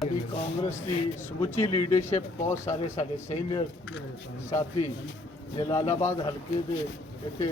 ਸਾਡੀ ਕਾਂਗਰਸ ਦੀ ਸਮੁੱਚੀ ਲੀਡਰਸ਼ਿਪ ਬਹੁਤ ਸਾਰੇ ਸਾਡੇ ਸੀਨੀਅਰ ਸਾਥੀ ਜਲਾਲਾਬਾਦ ਹਲਕੇ ਦੇ ਇੱਥੇ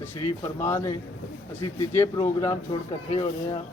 ਤਸ਼ਰੀਫ ਫਰਮਾ ਨੇ। ਅਸੀਂ ਤੀਜੇ ਪ੍ਰੋਗਰਾਮ ਛੋੜ ਇਕੱਠੇ ਹੋ ਰਹੇ ਹਾਂ।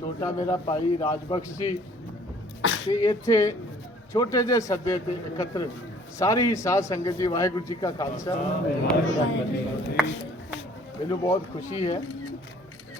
ਛੋਟਾ ਮੇਰਾ ਭਾਈ ਰਾਜਬਖਸ਼ ਸੀ ਤੇ ਇੱਥੇ ਛੋਟੇ ਜਿਹੇ ਸੱਦੇ ਤੇ ਇਕੱਤਰ ਸਾਰੀ ਸਾਧ ਸੰਗਤ ਜੀ, ਵਾਹਿਗੁਰੂ ਜੀ ਕਾ ਖਾਲਸਾ। ਮੈਨੂੰ ਬਹੁਤ ਖੁਸ਼ੀ ਹੈ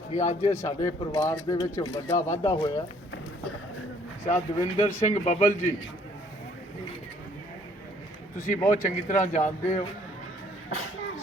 ਕਿ ਅੱਜ ਸਾਡੇ ਪਰਿਵਾਰ ਦੇ ਵਿੱਚ ਵੱਡਾ ਵਾਧਾ ਹੋਇਆ। ਸ਼ਾਹ ਦਵਿੰਦਰ ਸਿੰਘ ਬੱਬਲ ਜੀ ਤੁਸੀਂ ਬਹੁਤ ਚੰਗੀ ਤਰ੍ਹਾਂ ਜਾਣਦੇ ਹੋ।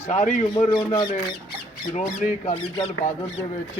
ਸਾਰੀ ਉਮਰ ਉਹਨਾਂ ਨੇ ਸ਼੍ਰੋਮਣੀ ਅਕਾਲੀ ਦਲ ਬਾਦਲ ਦੇ ਵਿੱਚ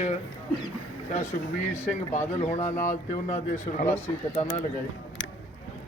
ਸ਼ਾਹ ਸੁਖਬੀਰ ਸਿੰਘ ਬਾਦਲ ਹੋਣਾ ਨਾਲ ਤੇ ਉਹਨਾਂ ਦੇ ਸੁਰਗਾਸੀ ਪਿਤਾ ਨਾਲ ਲਗਾਈ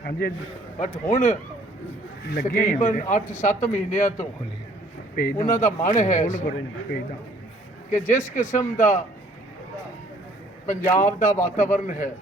ਹਾਂਜੀ। ਬਟ ਹੁਣ ਲੱਗੇ ਤਕਰੀਬਨ 8-7 ਮਹੀਨਿਆਂ ਤੋਂ ਉਹਨਾਂ ਦਾ ਮਨ ਹੈ ਕਿ ਜਿਸ ਕਿਸਮ ਦਾ ਪੰਜਾਬ ਦਾ ਵਾਤਾਵਰਣ ਹੈ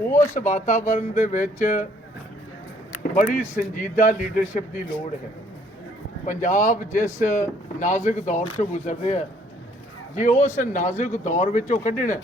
ਉਸ ਵਾਤਾਵਰਣ ਦੇ ਵਿੱਚ ਬੜੀ ਸੰਜੀਦਾ ਲੀਡਰਸ਼ਿਪ ਦੀ ਲੋੜ ਹੈ। ਪੰਜਾਬ ਜਿਸ ਨਾਜ਼ੁਕ ਦੌਰ ਚੋਂ ਗੁਜ਼ਰ ਰਿਹਾ ਹੈ ਜੇ ਉਸ ਨਾਜ਼ੁਕ ਦੌਰ ਵਿੱਚੋਂ ਕੱਢਣਾ ਹੈ,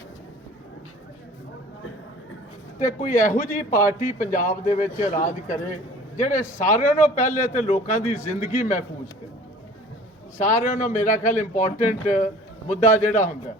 ਤੇ ਕੋਈ ਇਹੋ ਜਿਹੀ ਪਾਰਟੀ ਪੰਜਾਬ ਦੇ ਵਿੱਚ ਰਾਜ ਕਰੇ ਜਿਹੜੇ ਸਾਰਿਆਂ ਨੂੰ ਪਹਿਲੇ ਤੇ ਲੋਕਾਂ ਦੀ ਜ਼ਿੰਦਗੀ ਮਹਿਫੂਜ਼ ਕਰੇ। ਸਾਰਿਆਂ ਨੂੰ ਮੇਰਾ ਖਿਆਲ ਇੰਪੋਰਟੈਂਟ ਮੁੱਦਾ ਜਿਹੜਾ ਹੁੰਦਾ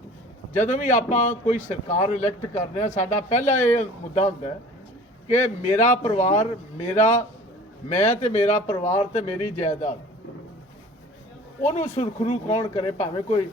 ਜਦੋਂ ਵੀ ਆਪਾਂ ਕੋਈ ਸਰਕਾਰ ਇਲੈਕਟ ਕਰਦੇ ਆ ਸਾਡਾ ਪਹਿਲਾ ਇਹ ਮੁੱਦਾ ਹੁੰਦਾ ਕਿ ਮੇਰਾ ਪਰਿਵਾਰ ਮੇਰਾ ਮੈਂ ਤੇ ਮੇਰਾ ਪਰਿਵਾਰ ਤੇ ਮੇਰੀ ਜਾਇਦਾਦ ਉਹਨੂੰ ਸੁਰਖਰੂ ਕੌਣ ਕਰੇ? ਭਾਵੇਂ ਕੋਈ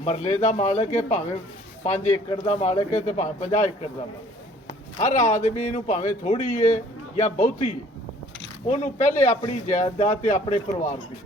ਮਰਲੇ ਦਾ ਮਾਲਕ ਹੈ ਭਾਵੇਂ 5 ਏਕੜ ਦਾ ਮਾਲਕ ਹੈ ਤੇ ਭਾਵੇਂ 50 ਏਕੜ ਦਾ ਮਾਲਕ ਹਰ ਆਦਮੀ ਨੂੰ ਭਾਵੇਂ ਥੋੜੀ ਏ ਜਾਂ ਬਹੁਤੀ ਏ, ਉਹਨੂੰ ਪਹਿਲੇ ਆਪਣੀ ਜਾਇਦਾਦ ਤੇ ਆਪਣੇ ਪਰਿਵਾਰ ਦੀ।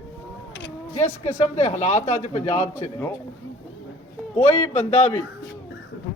ਜਿਸ ਕਿਸਮ ਦੇ ਹਾਲਾਤ ਅੱਜ ਪੰਜਾਬ 'ਚ ਨੇ ਕੋਈ ਬੰਦਾ ਵੀ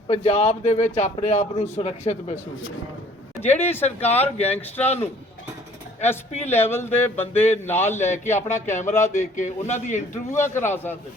ਪੰਜਾਬ ਦੇ ਵਿੱਚ ਆਪਣੇ ਆਪ ਨੂੰ ਸੁਰੱਖਿਅਤ ਮਹਿਸੂਸ ਕਰਦਾ। ਜਿਹੜੀ ਸਰਕਾਰ ਗੈਂਗਸਟਰਾਂ ਨੂੰ ਐਸਪੀ ਲੈਵਲ ਦੇ ਬੰਦੇ ਨਾਲ ਲੈ ਕੇ ਆਪਣਾ ਕੈਮਰਾ ਦੇ ਕੇ ਉਹਨਾਂ ਦੀ ਇੰਟਰਵਿਊਆਂ ਕਰਾ ਸਕਦੇ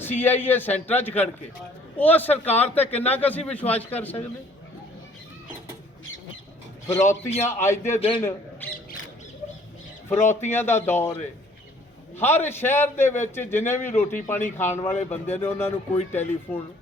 ਸੀਆਈਏ ਸੈਂਟਰਾਂ 'ਚ ਖੜ ਕੇ, ਉਹ ਸਰਕਾਰ ਤੇ ਕਿੰਨਾ ਕੁ ਅਸੀਂ ਵਿਸ਼ਵਾਸ ਕਰ ਸਕਦੇ? ਫਰੋਤੀਆਂ ਅੱਜ ਦੇ ਦਿਨ ਫਰੋਤੀਆਂ ਦਾ ਦੌਰ ਹੈ ਹਰ ਸ਼ਹਿਰ ਦੇ ਵਿੱਚ ਜਿੰਨੇ ਵੀ ਰੋਟੀ ਪਾਣੀ ਖਾਣ ਵਾਲੇ ਬੰਦੇ ਨੇ ਉਹਨਾਂ ਨੂੰ ਕੋਈ ਟੈਲੀਫੋਨ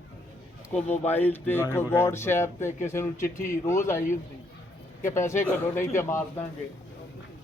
ਕੋਈ ਮੋਬਾਈਲ ਤੇ ਕੋਈ WhatsApp ਤੇ ਕਿਸੇ ਨੂੰ ਚਿੱਠੀ ਰੋਜ਼ ਆਈ ਹੁੰਦੀ ਕਿ ਪੈਸੇ ਕੱਢੋ ਨਹੀਂ ਤੇ ਮਾਰ ਦਾਂਗੇ।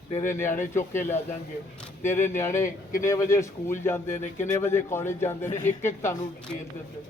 ਤੇਰੇ ਨਿਆਣੇ ਚੁੱਕ ਕੇ ਲੈ ਜਾਾਂਗੇ ਤੇਰੇ ਨਿਆਣੇ ਕਿੰਨੇ ਵਜੇ ਸਕੂਲ ਜਾਂਦੇ ਨੇ ਕਿੰਨੇ ਵਜੇ ਕਾਲਜ ਜਾਂਦੇ ਨੇ ਇੱਕ ਇੱਕ ਤੁਹਾਨੂੰ ਡਿਟੇਲ ਦਿੰਦੇ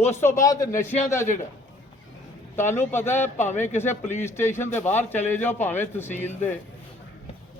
ਉਸ ਤੋਂ ਬਾਅਦ ਨਸ਼ਿਆਂ ਦਾ ਜਿਹੜਾ ਤੁਹਾਨੂੰ ਪਤਾ ਹੈ ਭਾਵੇਂ ਕਿਸੇ ਪੁਲਿਸ ਸਟੇਸ਼ਨ ਦੇ ਬਾਹਰ ਚਲੇ ਜਾਓ ਭਾਵੇਂ ਤਹਿਸੀਲ ਦੇ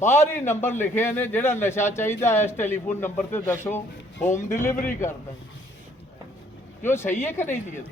ਬਾਹਰ ਹੀ ਨੰਬਰ ਲਿਖੇ ਨੇ, ਜਿਹੜਾ ਨਸ਼ਾ ਚਾਹੀਦਾ ਇਸ ਟੈਲੀਫੋਨ ਨੰਬਰ ਤੇ ਦੱਸੋ ਹੋਮ ਡਿਲੀਵਰੀ ਕਰਦਾ ਜੋ ਸਹੀ ਹੈ ਕਿ ਨਹੀਂ ਜੀ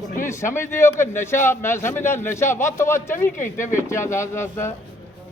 ਤੁਸੀਂ ਸਮਝਦੇ ਹੋ ਕਿ ਨਸ਼ਾ, ਮੈਂ ਸਮਝਦਾ ਨਸ਼ਾ ਵੱਧ ਤੋਂ ਵੱਧ 24 ਘੰਟੇ ਵੇਚਿਆ ਜਾ ਸਕਦਾ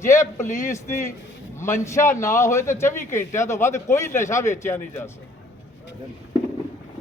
ਜੇ ਪੁਲਿਸ ਦੀ ਮਨਸ਼ਾ ਨਾ ਹੋਏ ਤਾਂ 24 ਘੰਟਿਆਂ ਤੋਂ ਵੱਧ ਕੋਈ ਨਸ਼ਾ ਵੇਚਿਆ ਨਹੀਂ ਜਾ ਸਕਦਾ।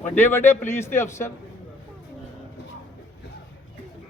ਵੱਡੇ ਵੱਡੇ ਪੁਲਿਸ ਦੇ ਅਫਸਰ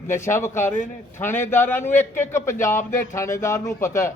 ਨਸ਼ਾ ਵਿਕਾਰੇ ਨੇ। ਥਾਣੇਦਾਰਾਂ ਨੂੰ ਇੱਕ ਇੱਕ ਪੰਜਾਬ ਦੇ ਥਾਣੇਦਾਰ ਨੂੰ ਪਤਾ ਹੈ।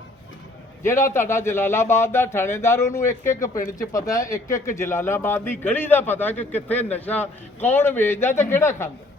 ਜਿਹੜਾ ਤੁਹਾਡਾ ਜਲਾਲਾਬਾਦ ਦਾ ਥਾਣੇਦਾਰ ਉਹਨੂੰ ਇੱਕ ਇੱਕ ਪਿੰਡ 'ਚ ਪਤਾ ਹੈ ਇੱਕ ਇੱਕ ਜਲਾਲਾਬਾਦ ਦੀ ਗਲੀ ਦਾ ਪਤਾ ਕਿ ਕਿੱਥੇ ਨਸ਼ਾ ਕੌਣ ਵੇਚਦਾ ਤੇ ਕਿਹੜਾ ਖਾਂਦਾ।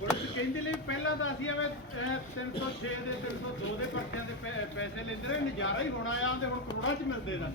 ਪੁਲਿਸ ਕਹਿੰਦੀ ਲਈ ਪਹਿਲਾਂ ਤਾਂ ਅਸੀਂ ਐਵੇਂ ਅਹ, 306 ਦੇ 302 ਦੇ ਪਰਚਿਆਂ ਦੇ ਪੈਸੇ ਲੈਂਦੇ ਰਹੇ ਨਜ਼ਾਰਾ ਹੀ ਹੋਣਾ ਆ ਤੇ ਹੁਣ ਕਰੋੜਾਂ ਚ ਮਿਲਦੇ ਨੇ।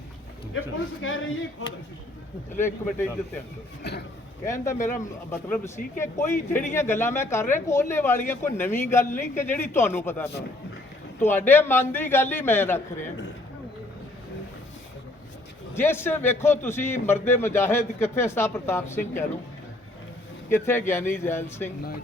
ਇਹ ਪੁਲਿਸ ਕਹਿ ਰਹੀ ਹੈ ਖੁਦ। ਚਲੋ ਇੱਕ ਮਿੰਟ ਇੱਜ਼ਤ ਤੇ ਕਹਿਣ ਦਾ ਮੇਰਾ ਮਤਲਬ ਸੀ ਕਿ ਕੋਈ ਜਿਹੜੀਆਂ ਗੱਲਾਂ ਮੈਂ ਕਰ ਰਿਹਾ ਕੋਲੇ ਵਾਲੀਆਂ, ਕੋਈ ਨਵੀਂ ਗੱਲ ਨਹੀਂ ਕਿ ਜਿਹੜੀ ਤੁਹਾਨੂੰ ਪਤਾ ਨਾ ਹੋਵੇ। ਤੁਹਾਡੇ ਮਨ ਦੀ ਗੱਲ ਹੀ ਮੈਂ ਰੱਖ ਰਿਹਾ। ਜਿਸ ਵੇਖੋ ਤੁਸੀਂ ਮਰਦੇ ਮੁਜਾਹਿਦ, ਕਿੱਥੇ ਸਤਾ ਪ੍ਰਤਾਪ ਸਿੰਘ ਕਹਿ ਲਓ? ਕਿੱਥੇ ਗਿਆਨੀ ਜੈਲ ਸਿੰਘ?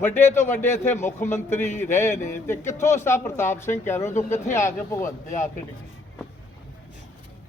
ਵੱਡੇ ਤੋਂ ਵੱਡੇ ਇੱਥੇ ਮੁੱਖ ਮੰਤਰੀ ਰਹੇ ਨੇ ਤੇ ਕਿੱਥੋਂ ਸਤਾ ਪ੍ਰਤਾਪ ਸਿੰਘ ਕਹਿ ਲਓ, ਤੋਂ ਕਿੱਥੇ ਆ ਕੇ ਭਗਵੰਤ ਤੇ ਆ ਕੇ ਡਿੱਗੇ?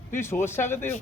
ਤੁਸੀਂ ਸੋਚ ਸਕਦੇ ਹੋ?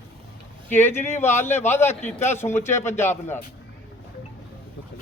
ਕੇਜਰੀਵਾਲ ਨੇ ਵਾਅਦਾ ਕੀਤਾ ਸਮੁੱਚੇ ਪੰਜਾਬ ਨਾਲ।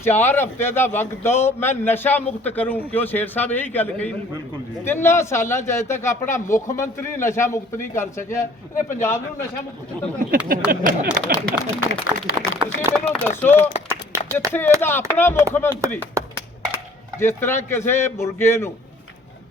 4 ਹਫ਼ਤੇ ਦਾ ਵਕਤ ਦਿਓ ਮੈਂ ਨਸ਼ਾ ਮੁਕਤ ਕਰੂੰ। ਕਿਉਂ ਸ਼ੇਰ ਸਾਹਿਬ ਇਹੀ ਗੱਲ ਕਹੀ? ਬਿਲਕੁਲ ਜੀ। ਤਿੰਨਾਂ ਸਾਲਾਂ ਚ ਅਜੇ ਤੱਕ ਆਪਣਾ ਮੁੱਖ ਮੰਤਰੀ ਨਸ਼ਾ ਮੁਕਤ ਨਹੀਂ ਕਰ ਸਕਿਆ। ਇਹਨੇ ਪੰਜਾਬ ਨੂੰ ਨਸ਼ਾ ਮੁਕਤ ਕੀਤਾ। ਤੁਸੀਂ ਮੈਨੂੰ ਦੱਸੋ ਜਿੱਥੇ ਇਹਦਾ ਆਪਣਾ ਮੁੱਖ ਮੰਤਰੀ ਜਿਸ ਤਰ੍ਹਾਂ ਕਿਸੇ ਮੁਰਗੇ ਨੂੰ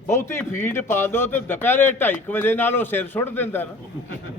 ਬਹੁਤੀ ਫੀਡ ਪਾ ਦੋ ਤੇ ਦੁਪਹਿਰੇ 2:30 ਵਜੇ ਨਾਲ ਉਹ ਸਿਰ ਸੁੱਟ ਦਿੰਦਾ ਨਾ।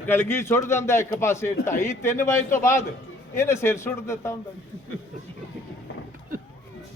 ਗਲਗੀ ਸੁੱਟ ਦਿੰਦਾ ਇੱਕ ਪਾਸੇ 2:30 3 ਵਜੇ ਤੋਂ ਬਾਅਦ ਇਹਨੇ ਸਿਰ ਸੁੱਟ ਦਿੱਤਾ ਹੁੰਦਾ।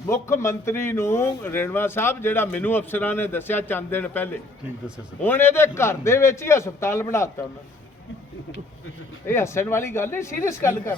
ਮੁੱਖ ਮੰਤਰੀ ਨੂੰ ਰਣਵਾ ਸਾਹਿਬ ਜਿਹੜਾ ਮੈਨੂੰ ਅਫਸਰਾਂ ਨੇ ਦੱਸਿਆ ਚੰਦ ਦਿਨ ਪਹਿਲੇ ਠੀਕ ਦੱਸਿਆ ਸਰ। ਹੁਣ ਇਹਦੇ ਘਰ ਦੇ ਵਿੱਚ ਹੀ ਹਸਪਤਾਲ ਬਣਾਤਾ ਉਹਨਾਂ ਨੇ। ਇਹ ਹੱਸਣ ਵਾਲੀ ਗੱਲ ਨਹੀਂ ਸੀਰੀਅਸ ਗੱਲ ਕਰ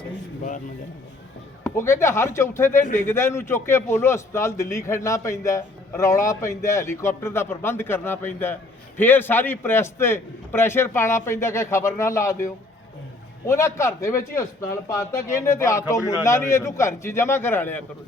ਉਹ ਕਹਿੰਦੇ ਹਰ ਚੌਥੇ ਦਿਨ ਡਿੱਗਦਾ ਇਹਨੂੰ ਚੁੱਕ ਕੇ ਪੋਲੋ ਹਸਪਤਾਲ ਦਿੱਲੀ ਖੜਨਾ ਪੈਂਦਾ। ਰੌਲਾ ਪੈਂਦਾ ਹੈ, ਹੈਲੀਕਾਪਟਰ ਦਾ ਪ੍ਰਬੰਧ ਕਰਨਾ ਪੈਂਦਾ। ਫੇਰ ਸਾਰੀ ਪ੍ਰੈਸ ਤੇ ਪ੍ਰੈਸ਼ਰ ਪਾਣਾ ਪੈਂਦਾ ਕਿ ਖਬਰ ਨਾ ਲਾ ਦਿਓ ਉਹਦਾ ਘਰ ਦੇ ਵਿੱਚ ਹੀ ਹਸਪਤਾਲ ਪਾਤਾ ਕਿ ਇਹਨੇ ਤੇ ਆਤੋਂ ਮੁੰਡਾ ਨਹੀਂ ਇਹਨੂੰ ਘਰ 'ਚ ਹੀ ਜਮਾ ਕਰਾ ਲਿਆ ਕਰੋ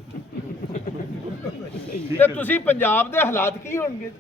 ਤੇ ਤੁਸੀਂ ਪੰਜਾਬ ਦੇ ਹਾਲਾਤ ਕੀ ਹੋਣਗੇ?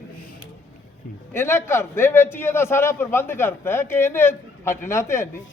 ਇਹਨੇ ਘਰ ਦੇ ਵਿੱਚ ਹੀ ਇਹਦਾ ਸਾਰਾ ਪ੍ਰਬੰਧ ਕਰਤਾ ਕਿ ਇਹਨੇ ਹਟਣਾ ਤੇ ਨਹੀਂ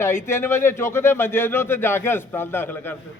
ਢਾਈ ਤਿੰਨ ਵਜੇ ਚੁੱਕਦੇ ਮੰਜੇ ਨੂੰ ਤੇ ਜਾ ਕੇ ਹਸਪਤਾਲ ਦਾਖਲ ਕਰਦੇ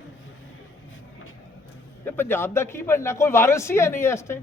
ਤੇ ਪੰਜਾਬ ਦਾ ਕੀ ਬਣਨਾ? ਕੋਈ ਵਾਰਿਸ ਹੀ ਹੈ ਨਹੀਂ ਇਸ ਟਾਈਮ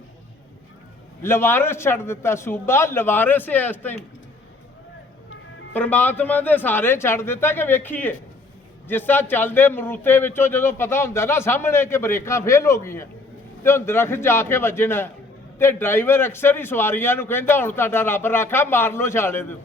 ਲਵਾਰਿਸ ਛੱਡ ਦਿੱਤਾ ਸੂਬਾ, ਲਵਾਰਿਸ ਹੈ ਇਸ ਟਾਈਮ ਪਰਮਾਤਮਾ ਦੇ ਸਾਰੇ ਛੱਡ ਦਿੱਤਾ ਕਿ ਵੇਖੀਏ। ਜਿਸ ਤਰ੍ਹਾਂ ਚੱਲਦੇ ਮਰੂਤੇ ਵਿੱਚੋਂ ਜਦੋਂ ਪਤਾ ਹੁੰਦਾ ਨਾ ਸਾਹਮਣੇ ਕਿ ਬ੍ਰੇਕਾਂ ਫੇਲ ਹੋ ਗਈਆਂ, ਤੇ ਹੁਣ ਦਰਖਤ ਜਾ ਕੇ ਵੱਜਣਾ ਤੇ ਡਰਾਈਵਰ ਅਕਸਰ ਹੀ ਸਵਾਰੀਆਂ ਨੂੰ ਕਹਿੰਦਾ, ਹੁਣ ਤੁਹਾਡਾ ਰੱਬ ਰਾਖਾ, ਮਾਰ ਲਓ ਛਾਲੇ ਦੇ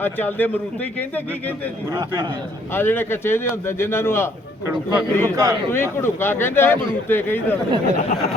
ਆ ਚੱਲਦੇ ਮਰੂਤੇ ਕਹਿੰਦੇ ਕੀ ਕਹਿੰਦੇ ਮਰੂਤੇ ਆ ਜਿਹੜੇ ਕੱਚੇ ਜਿਹੇ ਹੁੰਦੇ ਜਿਨ੍ਹਾਂ ਨੂੰ ਆ ਕੜੂਕਾ ਤੁਸੀਂ ਕੜੂਕਾ ਕਹਿੰਦੇ ਇਹ ਮਰੂਤੇ ਕਹੀਦਾ।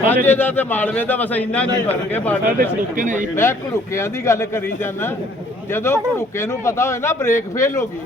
ਮਾਝੇ ਦਾ ਤੇ ਮਾਲਵੇ ਦਾ ਬਸ ਇੰਨਾ ਨਹੀਂ ਫ਼ਰਕ ਹੈ ਬਾੜਾ ਮੈਂ ਕੜੂਕਿਆਂ ਦੀ ਗੱਲ ਕਰੀ ਜਾਂਦਾ। ਜਦੋਂ ਕੜੂਕੇ ਨੂੰ ਪਤਾ ਹੋਏ ਨਾ ਬ੍ਰੇਕ ਫੇਲ ਹੋ ਗਈ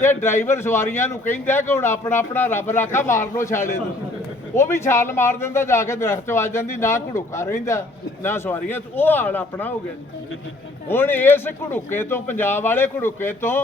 ਤੇ ਡਰਾਈਵਰ ਸਵਾਰੀਆਂ ਨੂੰ ਕਹਿੰਦਾ ਕਿ ਹੁਣ ਆਪਣਾ ਆਪਣਾ ਰੱਬ ਰਾਖਾ ਮਾਰ ਲਓ ਛਾਲੇ ਨੂੰ। ਉਹ ਵੀ ਛਾਲ ਮਾਰ ਦਿੰਦਾ ਜਾ ਕੇ ਦਰਖਤ ਵੱਜ ਜਾਂਦੀ, ਨਾ ਘੜੂਕਾ ਰਹਿੰਦਾ, ਨਾ ਸਵਾਰੀਆਂ ਉਹ ਹਾਲ ਆਪਣਾ ਹੋ ਗਿਆ ਜੀ। ਹੁਣ ਇਸ ਘੜੂਕੇ ਤੋਂ, ਪੰਜਾਬ ਵਾਲੇ ਘੜੂਕੇ ਤੋਂ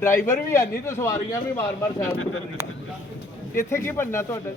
ਡਰਾਈਵਰ ਵੀ ਹੈ ਨਹੀਂ ਤੇ ਸਵਾਰੀਆਂ ਵੀ ਮਾਰ ਮਾਰ ਛਾਲ ਦਿੰਦੀਆਂ ਇੱਥੇ ਕੀ ਬਣਨਾ ਤੁਹਾਡਾ?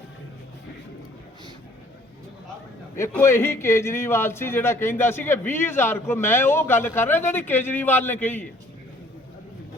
ਇੱਕੋ ਇਹੀ ਕੇਜਰੀਵਾਲ ਸੀ ਜਿਹੜਾ ਕਹਿੰਦਾ ਸੀ ਕਿ 20000 ਕੋ ਮੈਂ ਉਹ ਗੱਲ ਕਰ ਰਿਹਾ ਜਿਹੜੀ ਕੇਜਰੀਵਾਲ ਨੇ ਕਹੀ ਹੈ।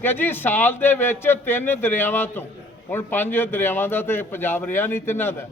ਕਿ ਜੀ ਸਾਲ ਦੇ ਵਿੱਚ ਤਿੰਨ ਦਰਿਆਵਾਂ ਤੋਂ, ਹੁਣ ਪੰਜ ਦਰਿਆਵਾਂ ਦਾ ਤੇ ਪੰਜਾਬ ਰਿਹਾ ਨਹੀਂ ਤਿੰਨਾਂ ਦਾ।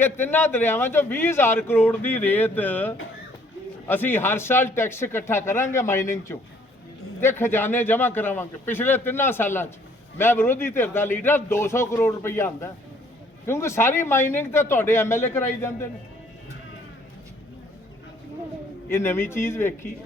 ਕਿ ਤਿੰਨਾਂ ਦਰਿਆਵਾਂ ਚੋਂ 20000 ਕਰੋੜ ਦੀ ਰੇਤ ਅਸੀਂ ਹਰ ਸਾਲ ਟੈਕਸ ਇਕੱਠਾ ਕਰਾਂਗੇ ਮਾਈਨਿੰਗ ਚੋਂ ਤੇ ਖਜ਼ਾਨੇ ਜਮ੍ਹਾਂ ਕਰਾਵਾਂਗੇ। ਪਿਛਲੇ ਤਿੰਨਾਂ ਸਾਲਾਂ 'ਚ ਮੈਂ ਵਿਰੋਧੀ ਧਿਰ ਦਾ ਲੀਡਰ 200 ਕਰੋੜ ਰੁਪਈਆ ਆਂਦਾ ਕਿਉਂਕਿ ਸਾਰੀ ਮਾਈਨਿੰਗ ਤਾਂ ਤੁਹਾਡੇ ਐਮਐਲਏ ਕਰਾਈ ਜਾਂਦੇ ਨੇ। ਇਹ ਨਵੀਂ ਚੀਜ਼ ਵੇਖੀ।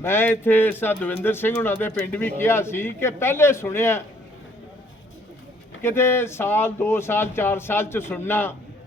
ਮੈਂ ਇੱਥੇ ਸਦਵਿੰਦਰ ਸਿੰਘ ਹੁਣਾਂ ਦੇ ਪਿੰਡ ਵੀ ਕਿਹਾ ਸੀ ਕਿ ਪਹਿਲੇ ਸੁਣਿਆ ਕਿਤੇ ਸਾਲ 2 ਸਾਲ 4 ਸਾਲ ਚ ਸੁਣਨਾ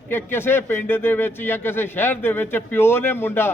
ਕਿ ਕਿਸੇ ਪਿੰਡ ਦੇ ਵਿੱਚ ਜਾਂ ਕਿਸੇ ਸ਼ਹਿਰ ਦੇ ਵਿੱਚ ਪਿਓ ਨੇ ਮੁੰਡਾ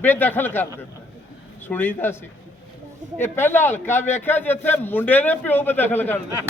ਬੇਦਖਲ ਕਰ ਦਿੱਤਾ। ਸੁਣੀਦਾ ਸੀ। ਇਹ ਪਹਿਲਾ ਹਲਕਾ ਵੇਖਿਆ ਜਿੱਥੇ ਮੁੰਡੇ ਨੇ ਪਿਓ ਬੇਦਖਲ ਕਰ ਦਿੱਤਾ।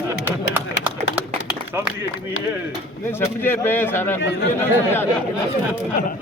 ਸਮਝੀਏ ਕਿ ਨਹੀਂ ਇਹ? ਨਹੀਂ ਸਮਝੇ ਪਏ ਸਾਰਾ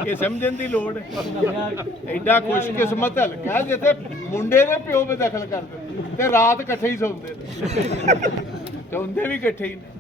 ਇਹ ਸਮਝਣ ਦੀ ਲੋੜ ਹੈ। ਐਡਾ ਖੁਸ਼ਕਿਸਮਤ ਹਲਕਾ ਜਿੱਥੇ ਮੁੰਡੇ ਨੇ ਪਿਓ ਵੀ ਦਖਲ ਕਰ ਦਿੱਤੇ ਤੇ ਰਾਤ ਇਕੱਠੇ ਹੀ ਸੌਂਦੇ ਨੇ। ਤੇ ਹੁੰਦੇ ਵੀ ਇਕੱਠੇ ਹੀ ਨੇ।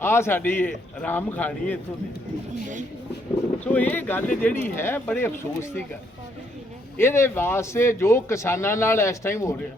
ਆ ਸਾਡੀ ਇਹ ਰਾਮ ਖਾਣੀ ਹੈ ਇੱਥੋਂ ਦੀ। ਸੋ ਇਹ ਗੱਲ ਜਿਹੜੀ ਹੈ, ਬੜੇ ਅਫਸੋਸ ਦੀ ਗੱਲ। ਇਹਦੇ ਵਾਸਤੇ ਜੋ ਕਿਸਾਨਾਂ ਨਾਲ ਇਸ ਟਾਈਮ ਹੋ ਰਿਹਾ।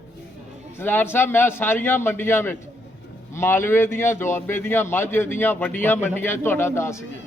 ਸਰਦਾਰ ਸਾਹਿਬ, ਮੈਂ ਸਾਰੀਆਂ ਮੰਡੀਆਂ ਵਿੱਚ, ਮਾਲਵੇ ਦੀਆਂ, ਦੁਆਬੇ ਦੀਆਂ, ਮਾਝੇ ਦੀਆਂ, ਵੱਡੀਆਂ ਮੰਡੀਆਂ ਤੁਹਾਡਾ ਦੱਸ ਗਿਆ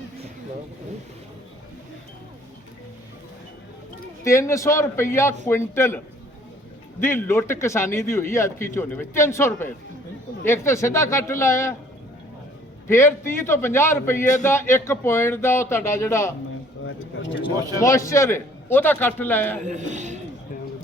300 ਰੁਪਈਆ ਕੁਇੰਟਲ ਦੀ ਲੁੱਟ ਕਿਸਾਨੀ ਦੀ ਹੋਈ ਐਤਕੀ ਝੋਨੇ ਵਿੱਚ 300 ਰੁਪਏ ਇੱਕ ਤਾਂ ਸਿੱਧਾ ਕੱਟ ਲਾਇਆ, ਫਿਰ 30 ਤੋਂ 50 ਰੁਪਏ ਦਾ ਇੱਕ ਪੁਆਇੰਟ ਦਾ ਉਹ ਤੁਹਾਡਾ ਜਿਹੜਾ ਮੋਇਸਚਰ ਹੈ ਉਹਦਾ ਕੱਟ ਲਾਇਆ।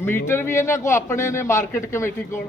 ਮੀਟਰ ਵੀ ਇਹਨਾਂ ਕੋ ਆਪਣੇ ਨੇ ਮਾਰਕੀਟ ਕਮੇਟੀ ਕੋਲ।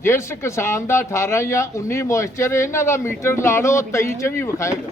ਜਿਸ ਕਿਸਾਨ ਦਾ 18 ਜਾਂ 19 ਮੋਇਸਚਰ ਇਹਨਾਂ ਦਾ ਮੀਟਰ ਲਾ ਲਓ, ਉਹ 23 ਚ ਵੀ ਵਿਖਾਏਗਾ।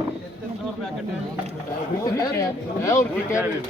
ਹੈ ਹੋਰ ਕੀ ਕਹਿ ਰਹੇ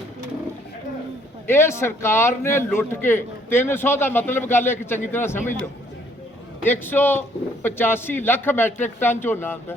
ਇਹ ਸਰਕਾਰ ਨੇ ਲੁੱਟ ਕੇ 300 ਦਾ ਮਤਲਬ ਗੱਲ ਇੱਕ ਚੰਗੀ ਤਰ੍ਹਾਂ ਸਮਝ ਲਓ। 185 ਲੱਖ ਮੈਟ੍ਰਿਕ ਟਨ ਝੋਨਾ ਆਉਂਦਾ।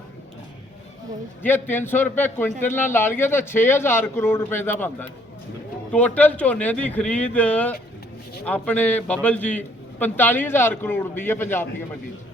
ਜੇ 300 ਰੁਪਏ ਕੁਇੰਟਲ ਨਾਲ ਲਾ ਲਈਏ ਤਾਂ 6000 ਕਰੋੜ ਰੁਪਏ ਦਾ ਬਣਦਾ। ਟੋਟਲ ਝੋਨੇ ਦੀ ਖਰੀਦ ਆਪਣੇ ਬੱਬਲ ਜੀ 45000 ਕਰੋੜ ਦੀ ਹੈ ਪੰਜਾਬ ਦੀ ਮੰਡੀ 'ਚ।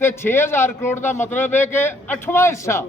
ਤੇ 6000 ਕਰੋੜ ਦਾ ਮਤਲਬ ਹੈ ਕਿ 8ਵਾਂ ਹਿੱਸਾ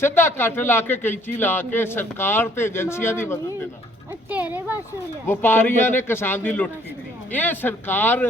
ਸਿੱਧਾ ਕੱਟ ਲਾ ਕੇ ਕੈਂਚੀ ਲਾ ਕੇ ਸਰਕਾਰ ਤੇ ਏਜੰਸੀਆਂ ਦੀ ਮਦਦ ਦੇ ਨਾਲ। ਤੇਰੇ ਪਾਸੋਂ ਲਿਆ। ਵਪਾਰੀਆਂ ਨੇ ਕਿਸਾਨ ਦੀ ਲੁੱਟ ਕੀਤੀ। ਇਹ ਸਰਕਾਰ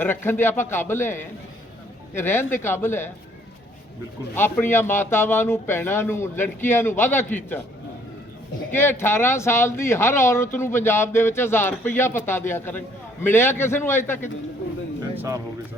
ਰੱਖਣ ਦੇ ਆਪਾਂ ਕਾਬਲ ਹੈ ਇਹ ਰਹਿਣ ਦੇ ਕਾਬਲ ਹੈ ਬਿਲਕੁਲ। ਆਪਣੀਆਂ ਮਾਤਾਵਾਂ ਨੂੰ ਭੈਣਾਂ ਨੂੰ ਲੜਕੀਆਂ ਨੂੰ ਵਾਅਦਾ ਕੀਤਾ ਕਿ 18 ਸਾਲ ਦੀ ਹਰ ਔਰਤ ਨੂੰ ਪੰਜਾਬ ਦੇ ਵਿੱਚ 1000 ਰੁਪਇਆ ਪਤਾ ਦਿਆ ਕਰਾਂਗੇ ਮਿਲਿਆ ਕਿਸੇ ਨੂੰ ਅਜੇ ਤੱਕ?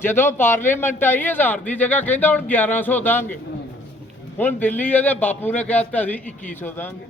ਜਦੋਂ ਪਾਰਲੀਮੈਂਟ ਆਈ 1000 ਦੀ ਜਗ੍ਹਾ ਕਹਿੰਦਾ ਹੁਣ 1100 ਦਾਂਗੇ। ਹੁਣ ਦਿੱਲੀ ਇਹਦੇ ਬਾਪੂ ਨੇ ਕਹਿਤਾ ਸੀ 2100 ਦਾਂਗੇ।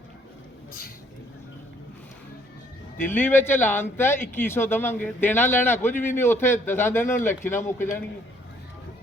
ਦਿੱਲੀ ਵਿੱਚ ਐਲਾਨ ਤਾਂ 2100 ਦਵਾਂਗੇ। ਦੇਣਾ ਲੈਣਾ ਕੁਝ ਵੀ ਨਹੀਂ ਉੱਥੇ ਦਸਾਂ ਦਿਨਾਂ ਨੂੰ ਇਲੈਕਸ਼ਨਾਂ ਮੁੱਕ ਜਾਣਗੀਆਂ।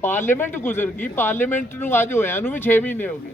ਪਾਰਲੀਮੈਂਟ ਗੁਜ਼ਰ ਗਈ ਪਾਰਲੀਮੈਂਟ ਨੂੰ ਅੱਜ ਹੋਇਆ ਨੂੰ ਵੀ 6 ਮਹੀਨੇ ਹੋ ਗਏ।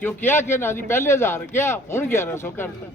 ਕਿਉਂ ਕਿਹਾ ਕਿ ਨਾ ਜੀ ਪਹਿਲੇ 1000 ਕਿਹਾ ਹੁਣ 1100 ਕਰਤਾ।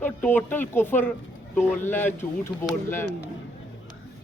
ਤਾਂ ਟੋਟਲ ਕੁਫਰ ਤੋਲਣਾ ਹੈ, ਝੂਠ ਬੋਲਣਾ ਹੈ।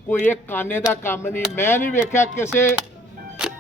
ਕੋਈ ਇੱਕ ਕਾਨੇ ਦਾ ਕੰਮ ਨਹੀਂ। ਮੈਂ ਨਹੀਂ ਵੇਖਿਆ ਕਿਸੇ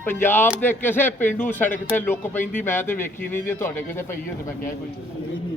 ਪੰਜਾਬ ਦੇ ਕਿਸੇ ਪਿੰਡੂ ਸੜਕ ਤੇ ਲੁੱਕ ਪੈਂਦੀ ਮੈਂ ਤੇ ਵੇਖੀ ਨਹੀਂ। ਜੇ ਤੁਹਾਡੇ ਕਿਤੇ ਪਈ ਹੋਵੇ ਤੇ ਮੈਂ ਕਿਹਾ ਕੋਈ।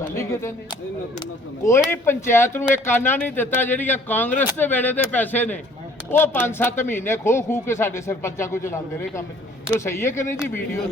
ਗੱਲ ਹੀ ਕਿਤੇ ਨਹੀਂ। ਕੋਈ ਪੰਚਾਇਤ ਨੂੰ ਇਹ ਕਾਨਾ ਨਹੀਂ ਦਿੱਤਾ ਜਿਹੜੀਆਂ ਕਾਂਗਰਸ ਦੇ ਵੇਲੇ ਦੇ ਪੈਸੇ ਨੇ? ਉਹ 5-7 ਮਹੀਨੇ ਖੋ ਖੂ ਕੇ ਸਾਡੇ ਸਰਪੰਚਾਂ ਕੋ ਚਲਾਉਂਦੇ ਰਹੇ ਕੰਮ। ਜੋ ਸਹੀ ਹੈ ਕਿ ਨਹੀਂ ਜੀ ਵੀਡੀਓ?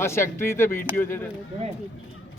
ਆ ਸੈਕਟਰੀ ਤੇ ਵੀਡੀਓ ਜਿਹੜੇ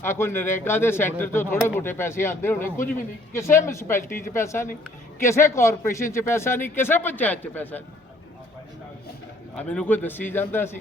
ਆ ਕੋਈ ਨਰੇਗਾ ਦੇ ਸੈਂਟਰ ਤੋਂ ਥੋੜੇ ਮੋਟੇ ਪੈਸੇ ਆਉਂਦੇ ਹੋਣੇ ਕੁਝ ਵੀ ਨਹੀਂ। ਕਿਸੇ ਮਿਊਨਿਸਪੈਲਿਟੀ 'ਚ ਪੈਸਾ ਨਹੀਂ ਕਿਸੇ ਕਾਰਪੋਰੇਸ਼ਨ 'ਚ ਪੈਸਾ ਨਹੀਂ ਕਿਸੇ ਪੰਚਾਇਤ 'ਚ ਪੈਸਾ ਨਹੀਂ। ਆ ਮੈਨੂੰ ਕੋਈ ਦੱਸੀ ਜਾਂਦਾ ਸੀ।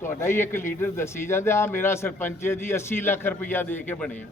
ਤੁਹਾਡਾ ਹੀ ਇੱਕ ਲੀਡਰ ਦੱਸੀ ਜਾਂਦੇ ਆ ਮੇਰਾ ਸਰਪੰਚ ਹੈ ਜੀ 80 ਲੱਖ ਰੁਪਇਆ ਦੇ ਕੇ ਬਣਿਆ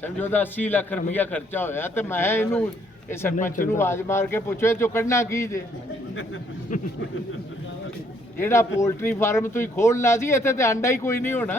ਸਮਝੋ ਦਾ 80 ਲੱਖ ਰੁਪਇਆ ਖਰਚਾ ਹੋਇਆ ਤੇ ਮੈਂ ਇਹਨੂੰ ਇਹ ਸਰਪੰਚ ਨੂੰ ਆਵਾਜ਼ ਮਾਰ ਕੇ ਪੁੱਛੋ ਚੋਂ ਕੱਢਣਾ ਕੀ ਜੇ? ਜਿਹੜਾ ਪੋਲਟਰੀ ਫਾਰਮ ਤੁਸੀਂ ਖੋਲਣਾ ਸੀ ਇੱਥੇ ਤੇ ਅੰਡਾ ਹੀ ਕੋਈ ਨਹੀਂ ਹੋਣਾ।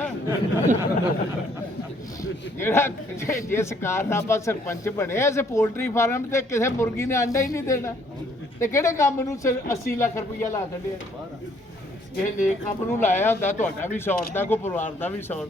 ਜਿਹੜਾ ਜੇ- ਜਿਸ ਕਾਰਨ ਆਪਾਂ ਸਰਪੰਚ ਬਣੇ ਇਸ ਪੋਲਟਰੀ ਫਾਰਮ ਤੇ ਕਿਸੇ ਮੁਰਗੀ ਨੇ ਅੰਡਾ ਹੀ ਨਹੀਂ ਦੇਣਾ। ਤੇ ਕਿਹੜੇ ਕੰਮ ਨੂੰ ਸਿਰ 80 ਲੱਖ ਰੁਪਇਆ ਲਾ ਕੱਢਿਆ ਇਹ ਨੇਕ ਕੰਮ ਨੂੰ ਲਾਇਆ ਹੁੰਦਾ ਤੁਹਾਡਾ ਵੀ ਸੌਰਦਾ ਕੋ ਪਰਿਵਾਰ ਦਾ ਵੀ ਸੌਰ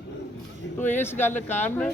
ਤੋ ਇਸ ਗੱਲ ਕਾਰਨ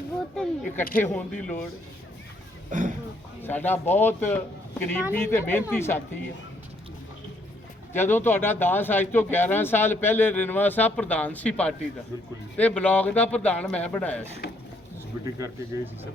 ਇਕੱਠੇ ਹੋਣ ਦੀ ਲੋੜ। ਸਾਡਾ ਬਹੁਤ ਕਰੀਬੀ ਤੇ ਮਿਹਨਤੀ ਸਾਥੀ ਹੈ। ਜਦੋਂ ਤੁਹਾਡਾ ਦਾਸ ਅੱਜ ਤੋਂ 11 ਸਾਲ ਪਹਿਲੇ ਰਿਨਵਾ ਸਾਹਿਬ ਪ੍ਰਧਾਨ ਸੀ ਪਾਰਟੀ ਦਾ ਤੇ ਬਲਾਕ ਦਾ ਪ੍ਰਧਾਨ ਮੈਂ ਬਣਾਇਆ ਸੀ। ਮੀਟਿੰਗ ਕਰਕੇ ਗਏ ਸੀ ਸਰ।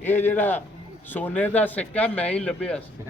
ਇਹ ਜਿਹੜਾ ਸੋਨੇ ਦਾ ਸਿੱਕਾ ਮੈਂ ਹੀ ਲੱਭਿਆ ਸੀ।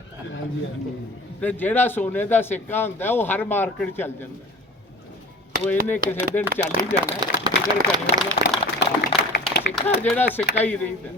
ਤੇ ਜਿਹੜਾ ਸੋਨੇ ਦਾ ਸਿੱਕਾ ਹੁੰਦਾ ਉਹ ਹਰ ਮਾਰਕੀਟ ਚੱਲ ਜਾਂਦਾ ਉਹ ਇਹਨੇ ਕਿਸੇ ਦਿਨ ਚੱਲ ਹੀ ਜਾਣਾ ਫਿਕਰ ਕਰਿਓ ਨਾ ਸਿੱਕਾ ਜਿਹੜਾ ਸਿੱਕਾ ਹੀ ਰਹਿੰਦਾ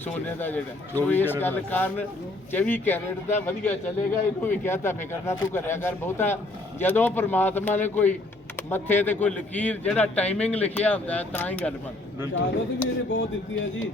ਸੋਨੇ ਦਾ ਜਿਹੜਾ ਸੋ ਇਸ ਗੱਲ ਕਾਰਨ 24 ਕੈਰੇਟ ਦਾ ਵਧੀਆ ਚੱਲੇਗਾ ਇਹਨੂੰ ਵੀ ਕਿਹਾ ਤਾਂ ਫਿਕਰ ਨਾ ਤੂੰ ਕਰਿਆ ਕਰ। ਬਹੁਤਾ ਜਦੋਂ ਪ੍ਰਮਾਤਮਾ ਨੇ ਕੋਈ ਮੱਥੇ ਤੇ ਕੋਈ ਲਕੀਰ ਜਿਹੜਾ ਟਾਈਮਿੰਗ ਲਿਖਿਆ ਹੁੰਦਾ ਤਾਂ ਹੀ ਗੱਲ ਬਣਦੀ ਬਿਲਕੁਲ। ਵੀ ਇਹਨੇ ਬਹੁਤ ਦਿੱਤੀ ਹੈ ਜੀ।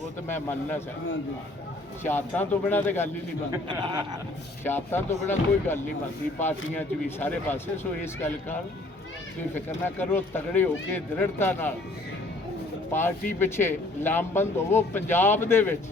ਉਹ ਤਾਂ ਮੈਂ ਮੰਨਣਾ ਹਾਂਜੀ। ਸ਼ਹਾਦਤਾਂ ਤੋਂ ਬਿਨਾਂ ਤੇ ਗੱਲ ਹੀ ਨਹੀਂ ਬਣਦੀ। ਸ਼ਹਾਦਤਾਂ ਤੋਂ ਬਿਨਾਂ ਕੋਈ ਗੱਲ ਨਹੀਂ ਬਣਦੀ। ਪਾਰਟੀਆਂ 'ਚ ਵੀ ਸਾਰੇ ਪਾਸੇ, ਸੋ ਇਸ ਗੱਲ ਕਰ ਤੁਸੀਂ ਫਿਕਰ ਨਾ ਕਰੋ, ਤਗੜੇ ਹੋ ਕੇ ਦ੍ਰਿੜਤਾ ਨਾਲ ਪਾਰਟੀ ਪਿੱਛੇ ਲਾਮਬੰਦ ਹੋਵੋ। ਪੰਜਾਬ ਦੇ ਵਿੱਚ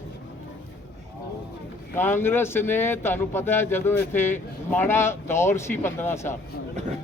ਕਾਂਗਰਸ ਨੇ, ਤੁਹਾਨੂੰ ਪਤਾ ਜਦੋਂ ਇੱਥੇ ਮਾੜਾ ਦੌਰ ਸੀ 15 ਸਾਲ,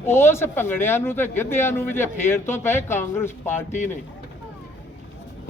ਉਸ ਭੰਗੜਿਆਂ ਨੂੰ ਤੇ ਗਿੱਧਿਆਂ ਨੂੰ ਵੀ ਜੇ ਫੇਰ ਤੋਂ ਪਏ, ਕਾਂਗਰਸ ਪਾਰਟੀ ਨੇ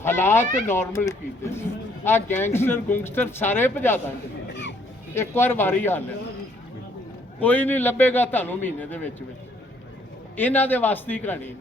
ਹਾਲਾਤ ਨਾਰਮਲ ਕੀਤੇ। ਆ ਗੈਂਗਸਟਰ ਗੁੰਗਸਟਰ ਸਾਰੇ ਭਜਾ ਦਾਂਗੇ। ਇੱਕ ਵਾਰ ਵਾਰੀ ਆ ਲੈ ਕੋਈ ਨਹੀਂ ਲੱਭੇਗਾ ਤੁਹਾਨੂੰ ਮਹੀਨੇ ਦੇ ਵਿੱਚ ਵਿੱਚ। ਇਹਨਾਂ ਦੇ ਵਾਸਤੇ ਹੀ ਕਹਾਣੀ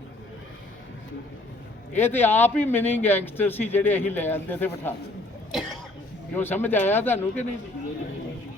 ਇਹ ਤੇ ਆਪ ਹੀ ਮਿਨੀ ਗੈਂਗਸਟਰ ਸੀ ਜਿਹੜੇ ਅਸੀਂ ਲੈ ਆਂਦੇ ਤੇ ਬਿਠਾ ਕਿਉਂ ਸਮਝ ਆਇਆ ਤੁਹਾਨੂੰ ਕਿ ਨਹੀਂ?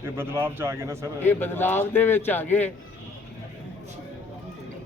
ਇਹ ਬਦਲਾਵ ਚ ਆ ਗਏ ਨਾ ਸਰ। ਇਹ ਬਦਲਾਵ ਦੇ ਵਿੱਚ ਆ ਗਏ।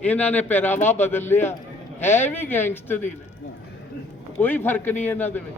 ਇਹਨਾਂ ਨੇ ਪਹਿਰਾਵਾ ਬਦਲ ਲਿਆ। ਹੈ ਵੀ ਗੈਂਗਸਟਰ ਹੀ ਨੇ। ਕੋਈ ਫ਼ਰਕ ਨਹੀਂ ਇਹਨਾਂ ਦੇ ਵਿੱਚ।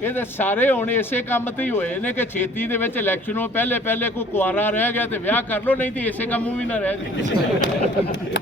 ਇਹ ਤਾਂ ਸਾਰੇ ਹੁਣ ਇਸੇ ਕੰਮ ਤੇ ਹੀ ਹੋਏ ਨੇ ਕਿ ਛੇਤੀ ਦੇ ਵਿੱਚ ਇਲੈਕਸ਼ਨੋਂ ਪਹਿਲੇ ਪਹਿਲੇ ਕੋਈ ਕੁਆਰਾ ਰਹਿ ਗਿਆ ਤੇ ਵਿਆਹ ਕਰ ਲੋ ਨਹੀਂ ਤੇ ਇਸੇ ਕੰਮ ਵੀ ਨਾ ਰਹਿ ਜੇ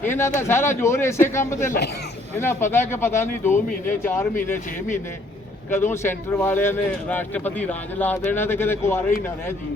ਇਹਨਾਂ ਦਾ ਸਾਰਾ ਜ਼ੋਰ ਇਸੇ ਕੰਮ ਤੇ ਲਾ। ਇਹਨਾਂ ਪਤਾ ਕਿ ਪਤਾ ਨਹੀਂ 2 ਮਹੀਨੇ 4 ਮਹੀਨੇ 6 ਮਹੀਨੇ ਕਦੋਂ ਸੈਂਟਰ ਵਾਲਿਆਂ ਨੇ ਰਾਸ਼ਟਰਪਤੀ ਰਾਜ ਲਾ ਦੇਣਾ ਤੇ ਕਿਤੇ ਕੁਆਰਾ ਹੀ ਨਾ ਰਹਿ ਜੀ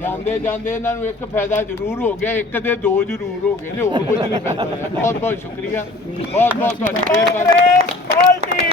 ਜਾਂਦੇ ਜਾਂਦੇ ਇਹਨਾਂ ਨੂੰ ਇੱਕ ਫਾਇਦਾ ਜ਼ਰੂਰ ਹੋ ਗਿਆ, ਇੱਕ ਦੇ ਦੋ ਜ਼ਰੂਰ ਹੋ ਗਏ ਨੇ, ਹੋਰ ਕੁਝ ਨਹੀਂ ਫਾਇਦਾ ਬਹੁਤ ਬਹੁਤ ਸ਼ੁਕਰੀਆ। ਬਹੁਤ ਬਹੁਤ ਤੁਹਾਡੀ ਮਿਹਰਬਾਨੀ।